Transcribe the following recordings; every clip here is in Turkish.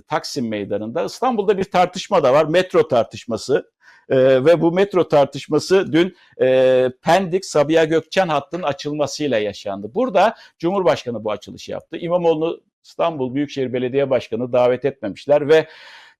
Taksim Meydanı'nda. İstanbul'da bir tartışma da var. Metro tartışması. Ee, ve bu metro tartışması dün e, Pendik Sabiha Gökçen hattının açılmasıyla yaşandı. Burada Cumhurbaşkanı bu açılışı yaptı. İmamoğlu İstanbul Büyükşehir Belediye Başkanı davet etmemişler ve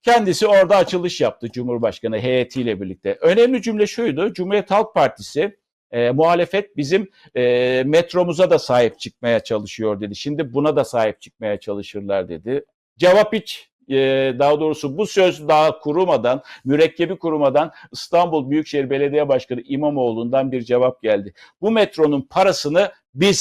kendisi orada açılış yaptı Cumhurbaşkanı heyetiyle birlikte. Önemli cümle şuydu. Cumhuriyet Halk Partisi e, muhalefet bizim e, metromuza da sahip çıkmaya çalışıyor dedi. Şimdi buna da sahip çıkmaya çalışırlar dedi. Cevap hiç e, daha doğrusu bu söz daha kurumadan, mürekkebi kurumadan İstanbul Büyükşehir Belediye Başkanı İmamoğlu'ndan bir cevap geldi. Bu metronun parasını biz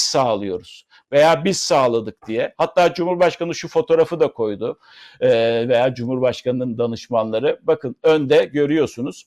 sağlıyoruz veya biz sağladık diye. Hatta Cumhurbaşkanı şu fotoğrafı da koydu e, veya Cumhurbaşkanı'nın danışmanları. Bakın önde görüyorsunuz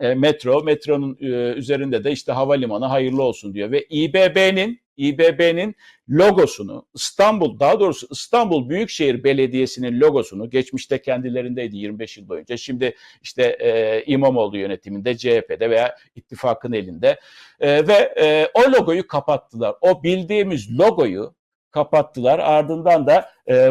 e, metro, metronun üzerinde de işte havalimanı hayırlı olsun diyor ve İBB'nin İBB'nin logosunu İstanbul daha doğrusu İstanbul Büyükşehir Belediyesi'nin logosunu geçmişte kendilerindeydi 25 yıl boyunca. Şimdi işte e, İmamoğlu yönetiminde CHP'de veya ittifakın elinde e, ve e, o logoyu kapattılar. O bildiğimiz logoyu kapattılar. Ardından da e,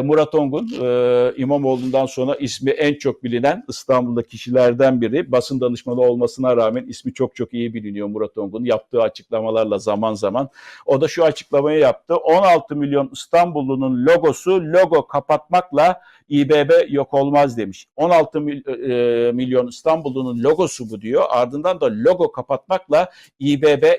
Murat Ongun e, İmamoğlu'ndan sonra ismi en çok bilinen İstanbul'da kişilerden biri. Basın danışmanı olmasına rağmen ismi çok çok iyi biliniyor Murat Ongun. Yaptığı açıklamalarla zaman zaman. O da şu açıklamayı yaptı. 16 milyon İstanbullunun logosu logo kapatmakla İBB yok olmaz demiş. 16 mil- e, milyon İstanbullunun logosu bu diyor. Ardından da logo kapatmakla İBB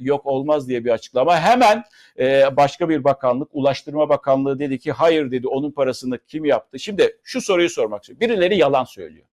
yok olmaz diye bir açıklama. Hemen e, başka bir bakanlık, Ulaştırma Bakanlığı dedi ki hayır dedi onun parasını kim yaptı? Şimdi şu soruyu sormak istiyorum. Birileri yalan söylüyor.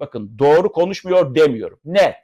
Bakın doğru konuşmuyor demiyorum. Net.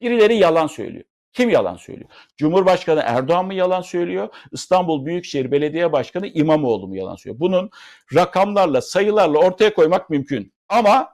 Birileri yalan söylüyor. Kim yalan söylüyor? Cumhurbaşkanı Erdoğan mı yalan söylüyor? İstanbul Büyükşehir Belediye Başkanı İmamoğlu mu yalan söylüyor? Bunun rakamlarla, sayılarla ortaya koymak mümkün. Ama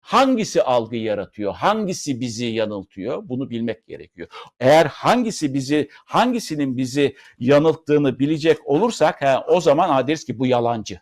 hangisi algı yaratıyor? Hangisi bizi yanıltıyor? Bunu bilmek gerekiyor. Eğer hangisi bizi, hangisinin bizi yanılttığını bilecek olursak he, o zaman ha, deriz ki bu yalancı.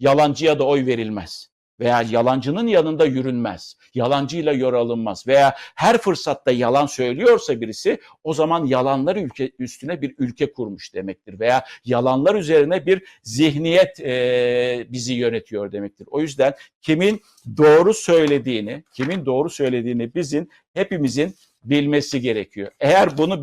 Yalancıya da oy verilmez. Veya yalancının yanında yürünmez. Yalancıyla yor alınmaz. Veya her fırsatta yalan söylüyorsa birisi o zaman yalanlar ülke üstüne bir ülke kurmuş demektir. Veya yalanlar üzerine bir zihniyet e, bizi yönetiyor demektir. O yüzden kimin doğru söylediğini, kimin doğru söylediğini bizim hepimizin bilmesi gerekiyor. Eğer bunu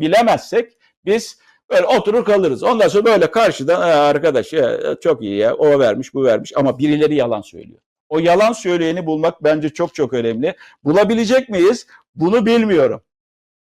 bilemezsek biz böyle oturur kalırız. Ondan sonra böyle karşıdan "Aa, arkadaş ya, çok iyi ya o vermiş bu vermiş ama birileri yalan söylüyor. O yalan söyleyeni bulmak bence çok çok önemli. Bulabilecek miyiz? Bunu bilmiyorum.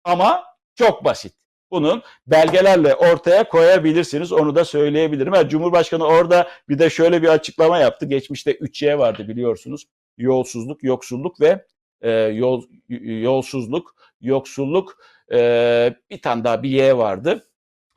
Ama çok basit. Bunun belgelerle ortaya koyabilirsiniz. Onu da söyleyebilirim. Yani Cumhurbaşkanı orada bir de şöyle bir açıklama yaptı. Geçmişte 3Y vardı biliyorsunuz. Yolsuzluk, yoksulluk ve e, yol yolsuzluk, yoksulluk e, bir tane daha bir Y vardı.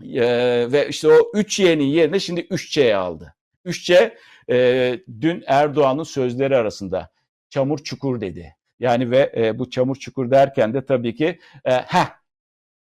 E, ve işte o 3Y'nin yerine şimdi 3C aldı. 3C e, dün Erdoğan'ın sözleri arasında çamur çukur dedi. Yani ve e, bu çamur çukur derken de tabii ki e, heh,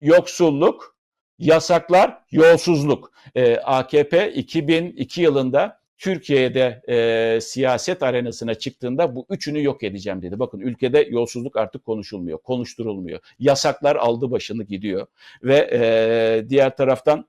yoksulluk, yasaklar, yolsuzluk. E, AKP 2002 yılında Türkiye'de e, siyaset arenasına çıktığında bu üçünü yok edeceğim dedi. Bakın ülkede yolsuzluk artık konuşulmuyor, konuşturulmuyor. Yasaklar aldı başını gidiyor ve e, diğer taraftan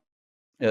e,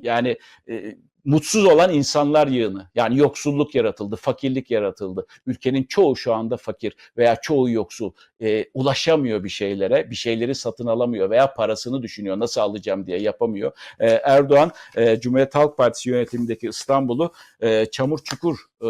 yani e, mutsuz olan insanlar yığını. Yani yoksulluk yaratıldı, fakirlik yaratıldı. Ülkenin çoğu şu anda fakir veya çoğu yoksul. E, ulaşamıyor bir şeylere, bir şeyleri satın alamıyor veya parasını düşünüyor. Nasıl alacağım diye yapamıyor. E, Erdoğan, e, Cumhuriyet Halk Partisi yönetimindeki İstanbul'u e, çamur çukur e,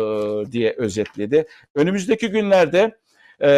diye özetledi. Önümüzdeki günlerde e,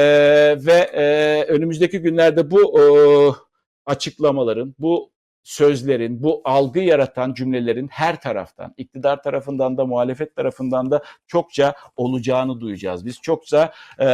ve e, önümüzdeki günlerde bu e, açıklamaların, bu sözlerin, bu algı yaratan cümlelerin her taraftan, iktidar tarafından da muhalefet tarafından da çokça olacağını duyacağız. Biz çokça e,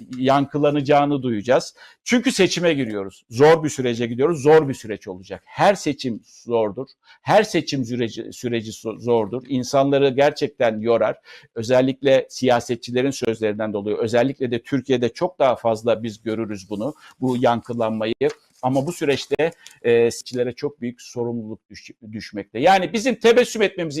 yankılanacağını duyacağız. Çünkü seçime giriyoruz. Zor bir sürece gidiyoruz. Zor bir süreç olacak. Her seçim zordur. Her seçim süreci, süreci zordur. İnsanları gerçekten yorar. Özellikle siyasetçilerin sözlerinden dolayı. Özellikle de Türkiye'de çok daha fazla biz görürüz bunu. Bu yankılanmayı. Ama bu süreçte e, seçicilere çok büyük sorumluluk düş, düşmekte. Yani bizim tebessüm etmemizi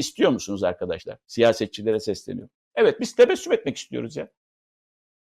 istiyor musunuz arkadaşlar? Siyasetçilere sesleniyorum. Evet biz tebessüm etmek istiyoruz ya.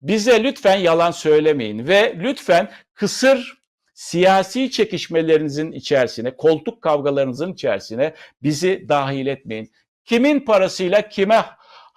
Bize lütfen yalan söylemeyin ve lütfen kısır siyasi çekişmelerinizin içerisine, koltuk kavgalarınızın içerisine bizi dahil etmeyin. Kimin parasıyla kime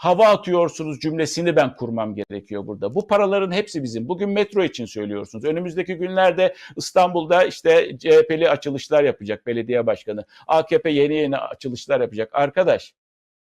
hava atıyorsunuz cümlesini ben kurmam gerekiyor burada. Bu paraların hepsi bizim. Bugün metro için söylüyorsunuz. Önümüzdeki günlerde İstanbul'da işte CHP'li açılışlar yapacak belediye başkanı. AKP yeni yeni açılışlar yapacak. Arkadaş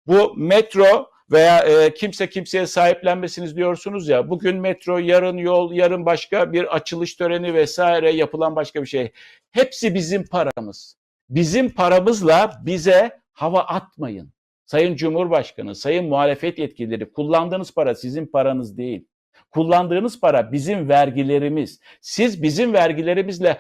bu metro veya e, kimse kimseye sahiplenmesiniz diyorsunuz ya. Bugün metro, yarın yol, yarın başka bir açılış töreni vesaire yapılan başka bir şey. Hepsi bizim paramız. Bizim paramızla bize hava atmayın. Sayın Cumhurbaşkanı, sayın muhalefet yetkilileri kullandığınız para sizin paranız değil. Kullandığınız para bizim vergilerimiz. Siz bizim vergilerimizle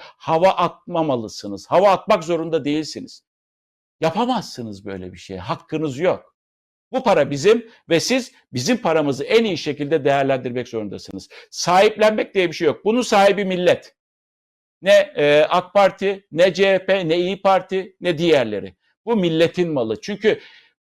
hava atmamalısınız. Hava atmak zorunda değilsiniz. Yapamazsınız böyle bir şey. Hakkınız yok. Bu para bizim ve siz bizim paramızı en iyi şekilde değerlendirmek zorundasınız. Sahiplenmek diye bir şey yok. Bunun sahibi millet. Ne e, AK Parti, ne CHP, ne İyi Parti, ne diğerleri. Bu milletin malı. Çünkü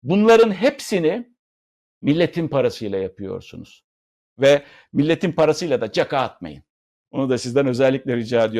bunların hepsini milletin parasıyla yapıyorsunuz. Ve milletin parasıyla da caka atmayın. Onu da sizden özellikle rica ediyorum.